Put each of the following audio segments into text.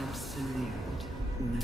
Absolute no.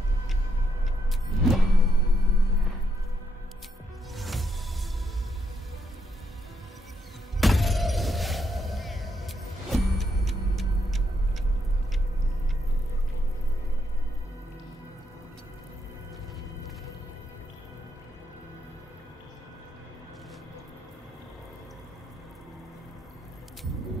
Thank you.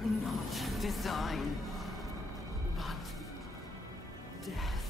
Not design, but death.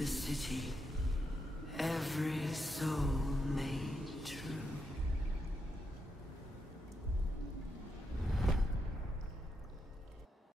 the city. Every soul